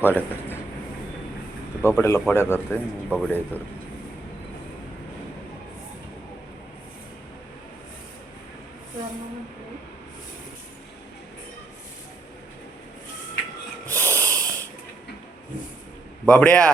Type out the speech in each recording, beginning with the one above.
खोड्या करते. बबड्याला खोड्या करते बाबड्या हे करते. बाबड्या!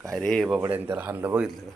काय रे बाबड्याने त्याला हाणलं बघितलं का?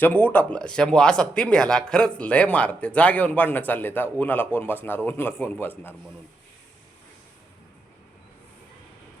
शंभू उठ आपला. शंभू असा तिंब ह्याला खरंच लय मारते. जागेवरून बांधणं चालले तर उन्हाला कोण बसणार उन्हाला कोण बसणार म्हणून.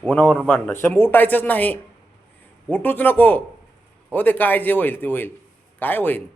उन्हावर बांधणं शंभू उठायचंच नाही. उठूच नको. हो ते काय जे होईल ते होईल. काय होईल?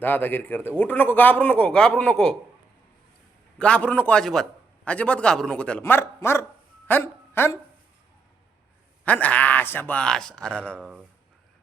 दादागिरी करते. उठू नको घाबरू नको घाबरू नको. घाबरू नको अजिबात. अजिबात घाबरू नको त्याला. मर मर. हन हन. हन. आ शाबाश अर अर,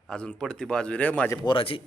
अजून पडती बाजू रे माझ्या पोराची.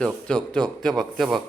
ते ते ते ते बघ ते बघ.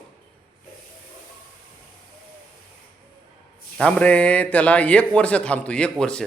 थांब रे त्याला एक वर्ष थांबतो एक वर्ष.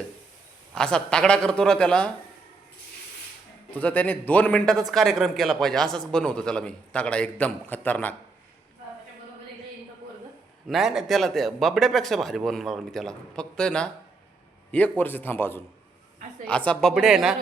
असा तगडा करतो ना त्याला. तुझा त्याने दोन मिनिटातच कार्यक्रम केला पाहिजे असाच बनवतो त्याला मी तगडा एकदम खतरनाक. नाही नाही त्याला त्या बबड्यापेक्षा भारी बनवणार मी त्याला. फक्त आहे ना एक वर्ष थांब अजून. असा बबड्या आहे ना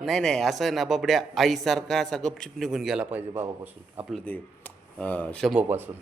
नाही नाही असं आहे ना बबड्या आईसारखा असा गपचिप निघून गेला पाहिजे बाबापासून आपलं ते शंभूपासून.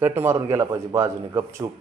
कट मारून गेला पाहिजे बाजूने गपचूप.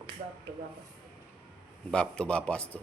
बाप तो बाप असतो.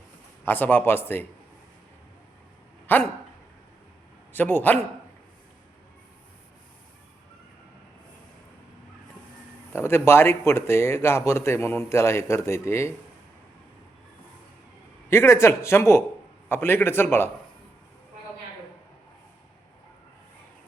असा बाप असते. हन! शंभू हन! त्यामुळे ते बारीक पडते घाबरते म्हणून त्याला हे करते ते. इकडे चल शंभू. आपलं इकडे चल बाळा.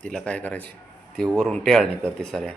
तिला काय करायचे? ती वरून टेळणी करते साऱ्या.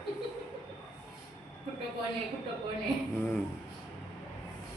हम्म.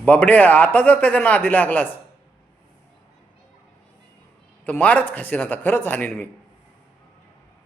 बाबडे आता जर त्याच्या नादी लागलास तर मारच खासीन आता खरंच हाणीन मी.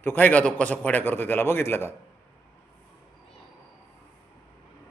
तो काय का तो कसा खोड्या करतो त्याला बघितलं का?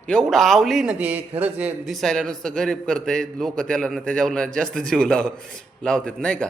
एवढं आवली ना ते खरंच हे दिसायला नुसतं गरीब करते लोक त्याला ना त्याच्यावर जास्त जीव लाव लावतात नाही का?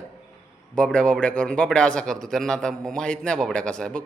बाबड्या बाबड्या करून बाबड्या असा करतो त्यांना आता माहीत नाही बाबड्या कसा आहे बघ.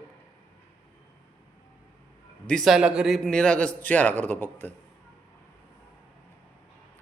दिसायला गरीब निरागस चेहरा करतो फक्त.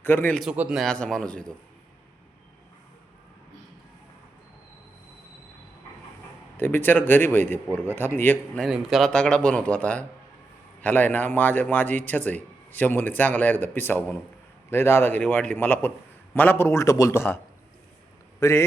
कर्नील चुकत नाही असा माणूस येतो ते बिचारा गरीब आहे ते पोरग. थांब एक नाही नाही मी त्याला तागडा बनवतो आता. ह्याला आहे ना माझ्या माझी इच्छाच आहे. शंभूने चांगला एकदा पिसावं म्हणून. लय दादागिरी वाढली. मला पण मला पण उलटं बोलतो हा. अरे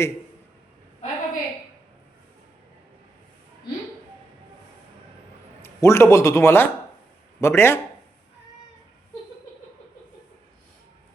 उलटं बोलतो तुम्हाला? बबड्या?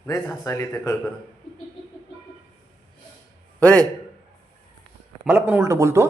नाहीच हसायला ते कळकळ. अरे मला पण उलटं बोलतो.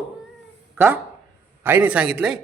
का? आईने सांगितलंय.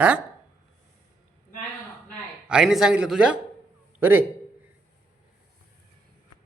हा? आईने सांगितलं तुझ्या? अरे.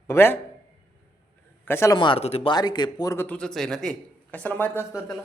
बब्या कशाला मारतो ते? बारीक आहे पोरग तुझंच आहे ना ते? कशाला मारत असतं त्याला?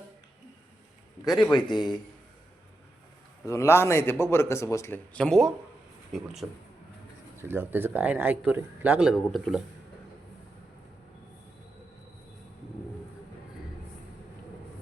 गरीब आहे ते. अजून लहान आहे ते बघ बरं कसं बसले. शंभू इकडं चल. चल जाऊ त्याचं काय नाही ऐकतो रे. लागलं का कुठं तुला?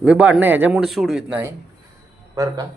मी भांडणं याच्यामुळे सोडवीत नाही. बरं का?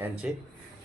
यांचे.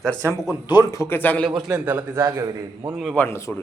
तर शंभूकून दोन ठोके चांगले बसले ना त्याला ते जागेवर येईल म्हणून मी भांडणं सोडू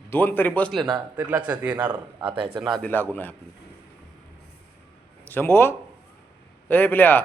दोन तरी बसले ना तरी लक्षात येणार. आता याच्या नादी लागू नये आपली. शंभू ए पिल्या.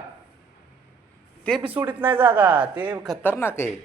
ते बी सोडित नाही जागा ते खतरनाक आहे.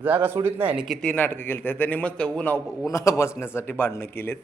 जागा सोडित नाही आणि किती नाटकं केली तर त्यांनी मस्त उन्हा उन्हाला बसण्यासाठी भांडणं केलेत.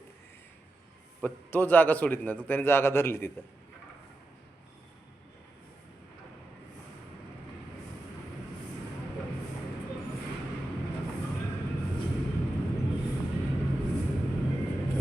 पण तो जागा सोडित नाही तर त्यांनी जागा धरली तिथं.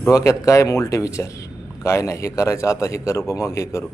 डोक्यात काय उलटे विचार? काय नाही हे करायचं आता हे करू का मग हे करू?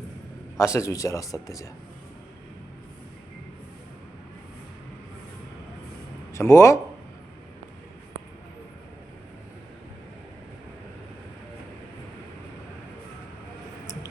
असेच विचार असतात त्याच्या. शंभू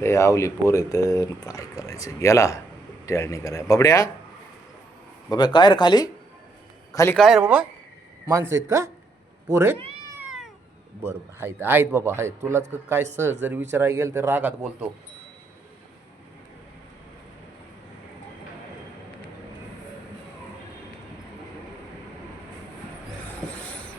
लय आवली पोर येत काय करायचं गेला टेळणी कराय बाबड्या बाबा काय रे खाली खाली काय रे बाबा माणसं आहेत का पोर आहेत बरं आहेत आहेत बाबा आहेत तुलाच काय सहज जर विचारायला गेलं तर रागात बोलतो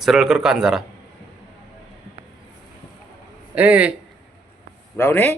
सरळ कर कान जरा. ए ब्रावणे.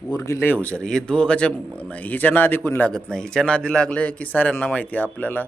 पोरगी लय हुशार हे दोघाच्या नाही हिच्या नादी कोणी लागत नाही. हिच्या नादी लागलं की साऱ्यांना माहिती आहे आपल्याला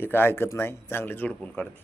हे काय ऐकत नाही. चांगले जुडपून काढते.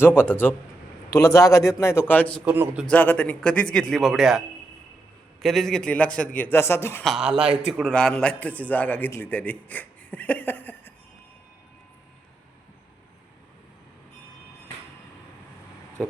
झोप आता झोप. तुला जागा देत नाही तो काळजीच करू नको. तू जागा त्यांनी कधीच घेतली बाबड्या. कधीच घेतली लक्षात घे. जसा तो आलाय तिकडून आणलाय तशी जागा घेतली त्याने.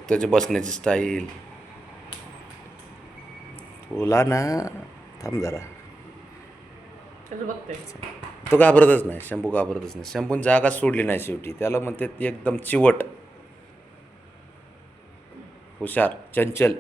त्याची बसण्याची स्टाईल तुला ना थांब जरा. तो घाबरतच नाही शंभू घाबरतच नाही. शंभून जागा सोडली नाही शेवटी. त्याला म्हणते ती एकदम चिवट. हुशार चंचल.